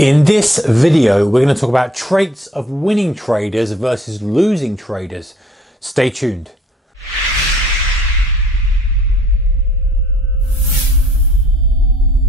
In this video, we're going to talk about traits of winning traders versus losing traders. Stay tuned.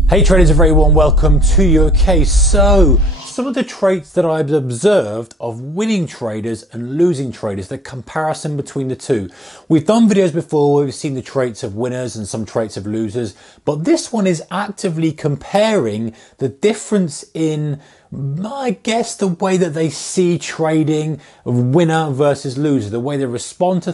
Hey traders, a very warm welcome to you. Okay, so some of the traits that I've observed of winning traders and losing traders, the comparison between the two. We've done videos before where we've seen the traits of winners and some traits of losers, but this one is actively comparing the difference in I guess the way that they see trading, of winner versus loser, the way they respond to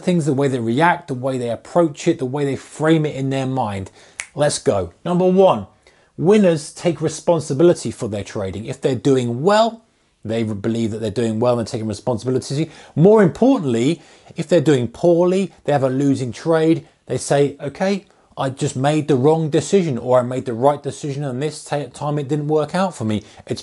things, the way they react, the way they approach it, the way they frame it in their mind. Let's go. Number one, Winners take responsibility for their trading. If they're doing well, they believe that they're doing well and taking responsibility. More importantly, if they're doing poorly, they have a losing trade, they say, okay, I just made the wrong decision or I made the right decision and this time it didn't work out for me. It's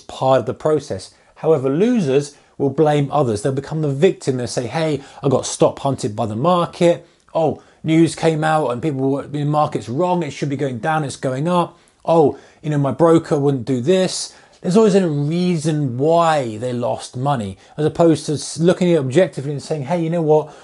part of the process. However, losers will blame others. They'll become the victim. They'll say, hey, I got stop hunted by the market. Oh, news came out and people were, the market's wrong. It should be going down. It's going up oh, you know, my broker wouldn't do this. There's always a reason why they lost money, as opposed to looking at it objectively and saying, hey, you know what?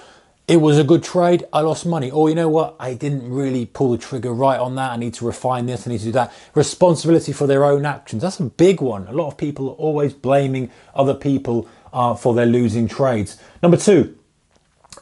It was a good trade. I lost money. Or you know what? I didn't really pull the trigger right on that. I need to refine this. I need to do that. Responsibility for their own actions. That's a big one. A lot of people are always blaming other people uh, for their losing trades. Number two,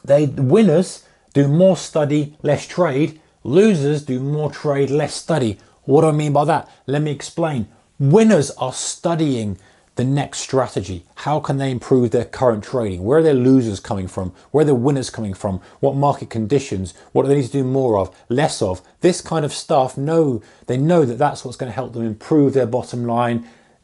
they winners do more study, less trade. Losers do more trade, less study. What do I mean by that? Let me explain. Winners are studying the next strategy. How can they improve their current trading? Where are their losers coming from? Where are their winners coming from? What market conditions? What do they need to do more of, less of? This kind of stuff, no, they know that that's what's going to help them improve their bottom line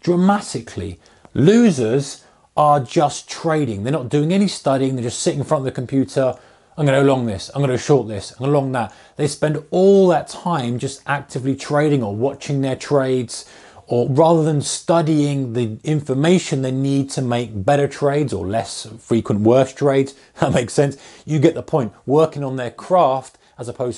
dramatically. Losers are just trading. They're not doing any studying. They're just sitting in front of the computer I'm going to long this, I'm going to short this, I'm going to long that. They spend all that time just actively trading or watching their trades, or rather than studying the information they need to make better trades or less frequent worse trades. That makes sense. You get the point. Working on their craft as opposed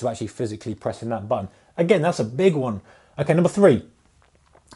to actually physically pressing that button. Again, that's a big one. Okay, number three,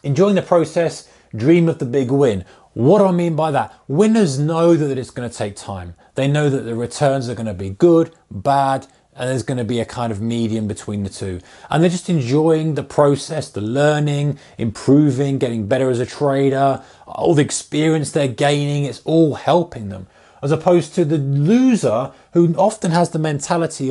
enjoying the process, dream of the big win. What do I mean by that? Winners know that it's going to take time. They know that the returns are going to be good, bad, and there's going to be a kind of medium between the two. And they're just enjoying the process, the learning, improving, getting better as a trader, all the experience they're gaining. It's all helping them. As opposed to the loser who often has the mentality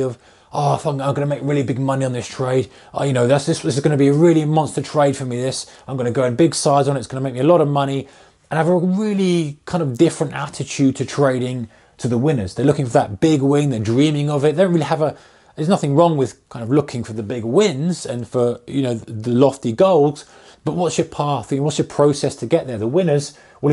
of, oh, I'm, going to make really big money on this trade. Oh, you know, that's, this, this is going to be a really monster trade for me. This I'm going to go in big size on it. It's going to make me a lot of money and have a really kind of different attitude to trading to the winners. They're looking for that big win, they're dreaming of it. They don't really have a there's nothing wrong with kind of looking for the big wins and for you know the lofty goals, but what's your path and what's your process to get there? The winners will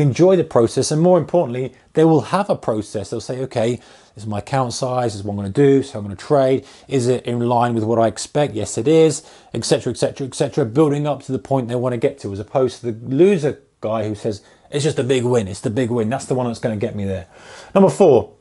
enjoy the process and more importantly, they will have a process. They'll say, okay, this is my account size, this is what I'm going to do, so I'm going to trade. Is it in line with what I expect? Yes, it is, etc., etc., etc. Building up to the point they want to get to, as opposed to the loser guy who says, it's just a big win. It's the big win. That's the one that's going to get me there. Number four,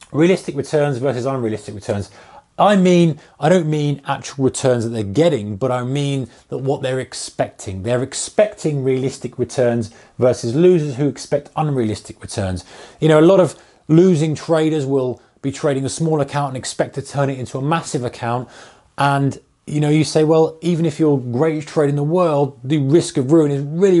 realistic returns versus unrealistic returns. I mean, I don't mean actual returns that they're getting, but I mean that what they're expecting. They're expecting realistic returns versus losers who expect unrealistic returns. You know, a lot of losing traders will be trading a small account and expect to turn it into a massive account. And you know, you say, well, even if you're greatest trader in the world, the risk of ruin is really,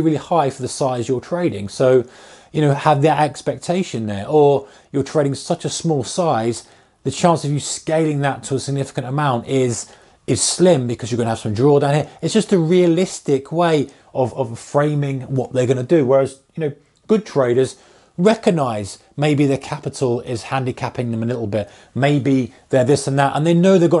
really high for the size you're trading. So, you know, have that expectation there. Or you're trading such a small size, the chance of you scaling that to a significant amount is is slim because you're going to have some drawdown here. It's just a realistic way of, of framing what they're going to do. Whereas, you know, good traders recognize maybe their capital is handicapping them a little bit. Maybe they're this and that, and they know they've got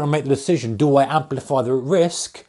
to make the decision do I amplify the risk,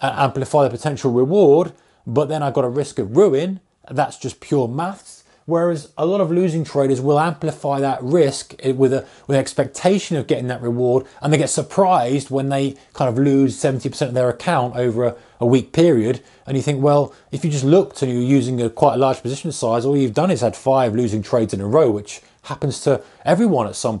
uh, amplify the potential reward, but then I've got a risk of ruin? That's just pure maths. Whereas a lot of losing traders will amplify that risk with a with expectation of getting that reward, and they get surprised when they kind of lose 70% of their account over a, a week period. And you think, well, if you just looked and you're using a quite a large position size, all you've done is had five losing trades in a row, which happens to everyone at some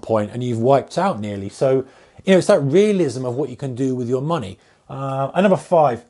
point, and you've wiped out nearly. So, you know, it's that realism of what you can do with your money. Uh, and number five,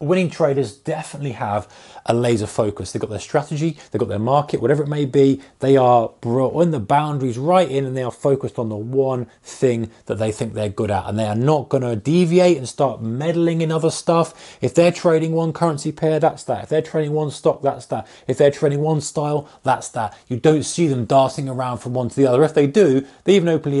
winning traders definitely have a laser focus. They've got their strategy, they've got their market, whatever it may be. They are brought in the boundaries right in and they are focused on the one thing that they think they're good at. And they are not going to deviate and start meddling in other stuff. If they're trading one currency pair, that's that. If they're trading one stock, that's that. If they're trading one style, that's that. You don't see them darting around from one to the other. If they do, they even openly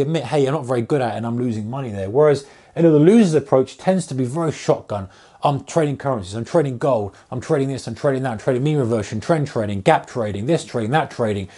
admit, hey, I'm not very good at it and I'm losing money there. Whereas, you know, the loser's approach tends to be very shotgun. I'm trading currencies, I'm trading gold, I'm trading this, I'm trading that, I'm trading mean reversion, trend trading, gap trading, this trading, that trading,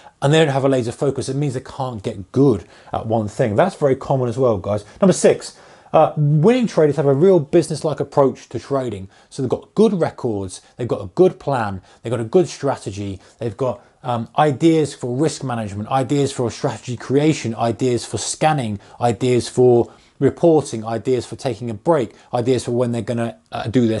and they don't have a laser focus. It means they can't get good at one thing. That's very common as well, guys. Number six, uh, winning traders have a real business-like approach to trading. So they've got good records, they've got a good plan, they've got a good strategy, they've got um, ideas for risk management, ideas for strategy creation, ideas for scanning, ideas for reporting, ideas for taking a break, ideas for when they're going to uh, do their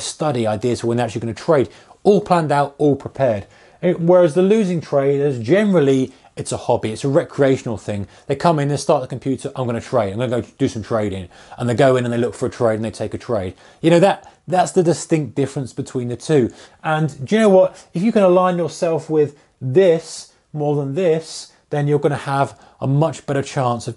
study, ideas for when they're actually going to trade, all planned out, all prepared. Whereas the losing traders, generally, it's a hobby, it's a recreational thing. They come in, they start the computer, I'm going to trade, I'm going to go do some trading. And they go in and they look for a trade and they take a trade. You know, that that's the distinct difference between the two. And do you know what? If you can align yourself with this more than this, then you're going to have a much better chance of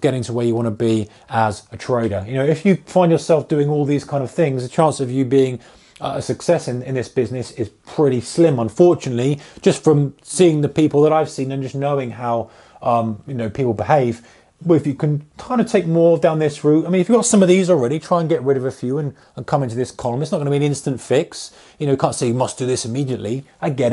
getting to where you want to be as a trader. You know, if you find yourself doing all these kind of things, the chance of you being uh, a success in, in this business is pretty slim, unfortunately, just from seeing the people that I've seen and just knowing how, um, you know, people behave. If you can kind of take more down this route, I mean, if you've got some of these already, try and get rid of a few and, and come into this column. It's not going to be an instant fix. You know, you can't say you must do this immediately. I get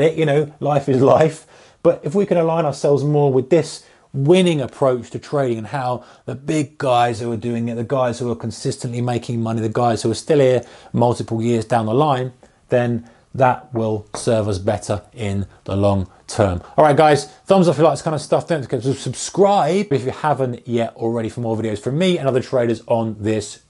it, you know, life is life. But if we can align ourselves more with this winning approach to trading and how the big guys who are doing it, the guys who are consistently making money, the guys who are still here multiple years down the line, then that will serve us better in the long term. All right, guys, thumbs up if you like this kind of stuff. Don't forget to subscribe if you haven't yet already for more videos from me and other traders on this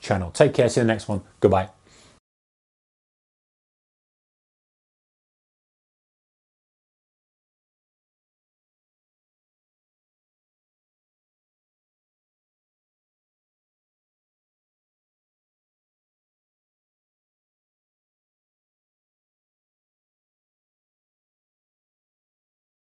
channel. Take care. See you in the next one. Goodbye.